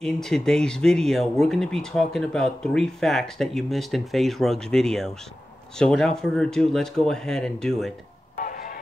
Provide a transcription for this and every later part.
In today's video, we're going to be talking about three facts that you missed in FaZe Rug's videos. So without further ado, let's go ahead and do it.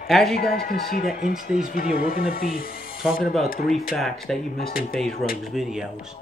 As you guys can see that in today's video, we're going to be talking about three facts that you missed in FaZe Rug's videos.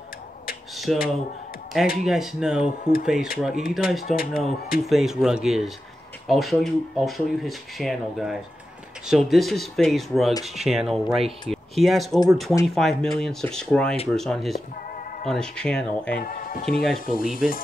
So, as you guys know who FaZe Rug, if you guys don't know who FaZe Rug is, I'll show you, I'll show you his channel, guys. So this is FaZe Rug's channel right here. He has over 25 million subscribers on his on his channel and can you guys believe it?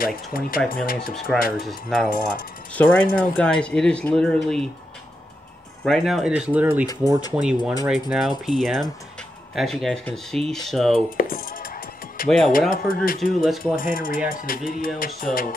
Like 25 million subscribers is not a lot. So right now guys, it is literally right now it is literally 421 right now PM as you guys can see. So but yeah, without further ado, let's go ahead and react to the video. So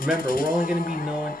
remember, we're only going to be knowing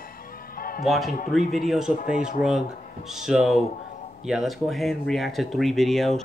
watching three videos of FaZe Rug. So yeah, let's go ahead and react to three videos.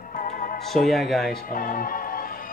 So yeah, guys, um,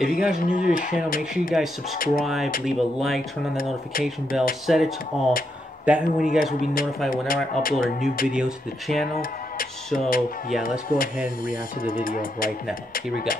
if you guys are new to this channel, make sure you guys subscribe, leave a like, turn on that notification bell, set it to all. That way when you guys will be notified whenever I upload a new video to the channel. So yeah, let's go ahead and react to the video right now. Here we go.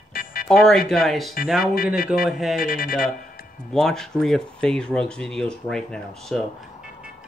Alright guys, now we're gonna go ahead and uh, watch three of FaZe Rug's videos right now. So,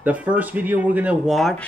the first video we're gonna watch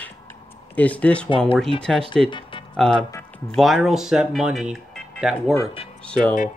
is this one where he tested uh, viral set money that worked. So,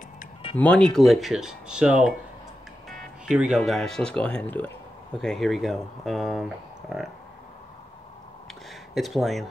money glitches. So, here we go guys, let's go ahead and do it. Okay, here we go. Um, alright. It's playing.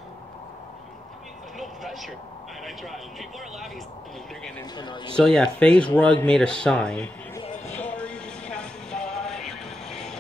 So yeah, FaZe Rug made a sign.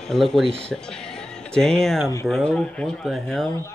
And look what he said. Damn, bro. What the hell?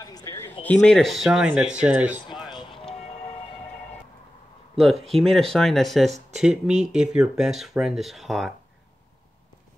He made a sign that says... Look, he made a sign that says, Tip me if your best friend is hot.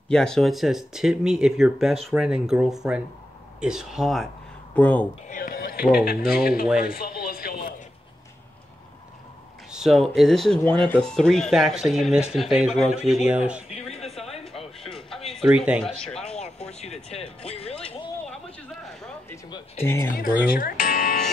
Yeah, so it says, Tip me if your best friend and girlfriend is hot. Bro. Bro, no way. So this is one of the three facts that you missed in FaZe Rug's videos. Did you read the sign? Oh shoot. I mean, three things. You to tip. Wait, really? Whoa, how much is that, bro? 18 bucks. Damn, bro.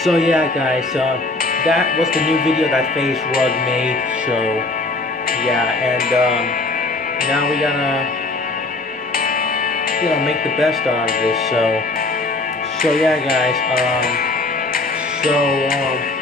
So yeah, guys, uh, that was the new video that FaZe Rug made. So yeah, and um, now we gotta you know make the best out of this. So so yeah, guys. Um, so um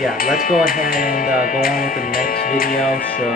yeah, let's go ahead and uh, go on with the next video. So,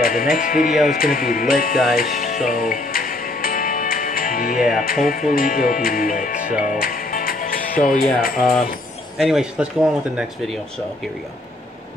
yeah, the next video is going to be lit, guys. So, yeah, hopefully it'll be lit. So, so yeah, uh, anyways, let's go on with the next video. So, here we go.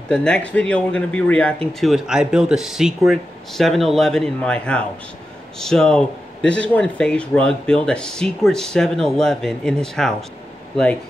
The next video we're going to be reacting to is I built a secret 7-Eleven in my house. So, this is when FaZe Rug built a secret 7-Eleven in his house. Like,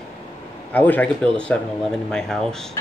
I wish I could build a 7-Eleven in my house.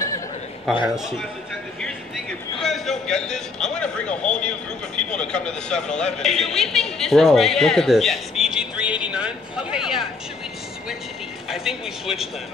Alright, let's see. Here's the thing, if you guys don't get this, I'm gonna bring a whole new group of people to come to the 7-Eleven. Do we think this Bro, is right? look at this. Yes, BG 389. Okay, yeah. Should we switch these? I think we switched them.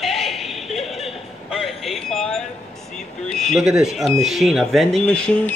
Hey! Alright, A5, C3. Look at this, a machine, a vending machine.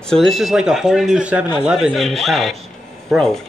So this is like a whole new 7-Eleven in his house. Bro, what? Oh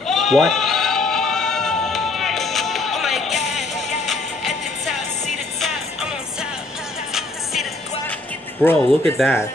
my god. At the top, see the top. I'm on top. See the guap, get the Bro, look at that.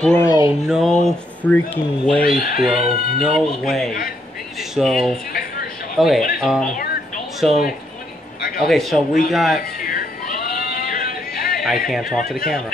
Bro, no freaking way, bro. No way. So, okay, um, so, okay, so we got, I can't talk to the camera.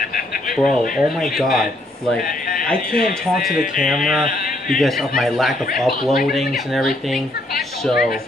Bro, oh my god. Like, I can't talk to the camera because of my lack of uploadings and everything. So,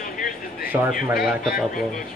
sorry for my lack of uploading.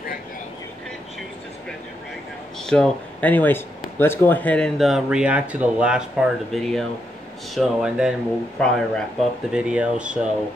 So, anyways, let's go ahead and uh, react to the last part of the video. So, and then we'll probably wrap up the video. So,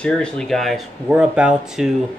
seriously, guys, we're about to.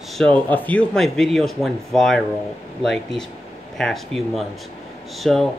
So, a few of my videos went viral, like these past few months. So,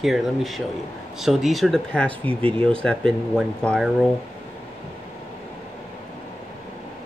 here, let me show you. So, these are the past few videos that been went viral.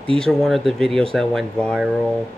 These are one of the videos that went viral.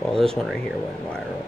Well, this one right here went viral.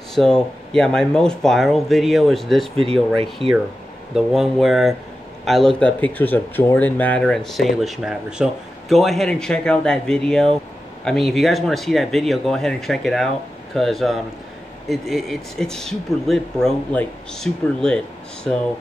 So, yeah, my most viral video is this video right here. The one where I looked up pictures of Jordan Matter and Salish Matter. So, go ahead and check out that video. I mean, if you guys want to see that video, go ahead and check it out. Because, um, it, it it's it's super lit, bro. Like super lit. So,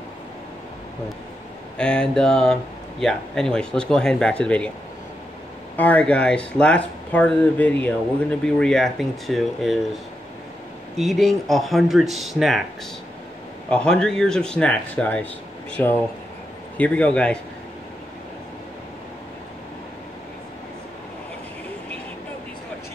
and uh, yeah. Anyways, let's go ahead and back to the video. All right, guys. Last part of the video we're gonna be reacting to is eating a hundred snacks. A hundred years of snacks, guys. So, here we go, guys.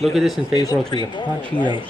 Look at this in FaZe Rug's video. Hot Cheetos.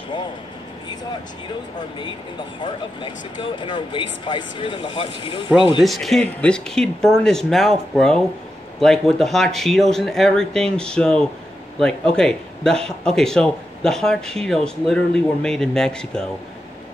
These hot Cheetos are made in the heart of Mexico and are way spicier than the hot Cheetos. Bro, this kid, this kid burned his mouth, bro. Like with the hot Cheetos and everything. So, like, okay, the okay, so the hot Cheetos literally were made in Mexico,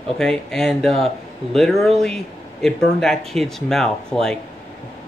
okay, and uh, literally it burned that kid's mouth, like,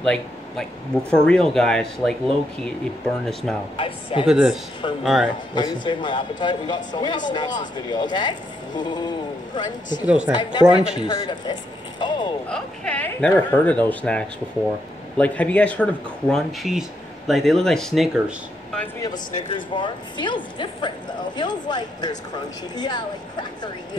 like, like for real, guys, like low key, it burned his mouth. Look at this. All right, All meal. right, I didn't listen. save my appetite. We got so We many snacks lot. this video. Okay? Ooh. Crunchies. Look at those snacks. I've never Crunchies. even heard of this. Oh. Okay. Never heard of those snacks before. Like, have you guys heard of Crunchies? Like, they look like Snickers. Reminds me of a Snickers bar. Feels different though. Feels like There's crunchy. yeah, like crackery. Look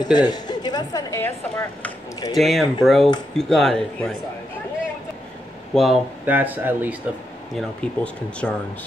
at this. Give us an ASMR. Okay. Damn, bro, you got it right. Well, that's at least of you know people's concerns.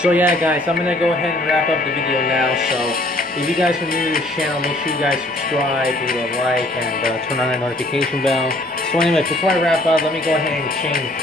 So yeah, guys, I'm gonna go ahead and wrap up the video now. So if you guys are new to this channel, make sure you guys subscribe, leave a like, and uh, turn on that notification bell. So anyway, before I wrap up, let me go ahead and change,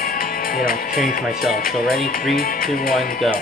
you know, change myself. So ready, three, two, one, go.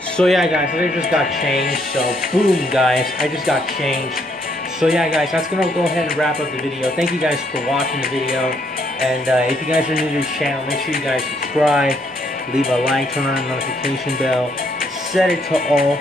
So yeah, guys, I just got changed. So boom, guys, I just got changed. So yeah, guys, that's gonna go ahead and wrap up the video. Thank you guys for watching the video. And uh, if you guys are new to the channel, make sure you guys subscribe, leave a like, turn on the notification bell, set it to all.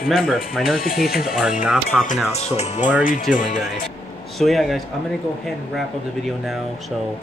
Remember, my notifications are not popping out. So what are you doing, guys? So yeah, guys, I'm gonna go ahead and wrap up the video now. So,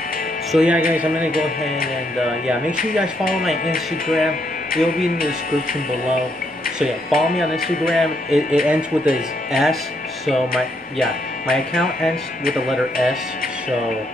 so yeah, guys, I'm gonna go ahead and uh, yeah, make sure you guys follow my Instagram. It'll be in the description below. So yeah, follow me on Instagram. It, it ends with a S. So my yeah, my account ends with the letter S. So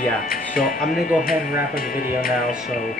yeah, so I'm gonna go ahead and wrap up the video now. So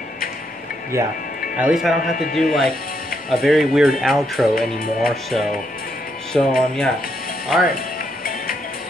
yeah, at least I don't have to do like a very weird outro anymore. So so um yeah, all right.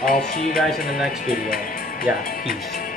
I'll see you guys in the next video. Yeah, peace.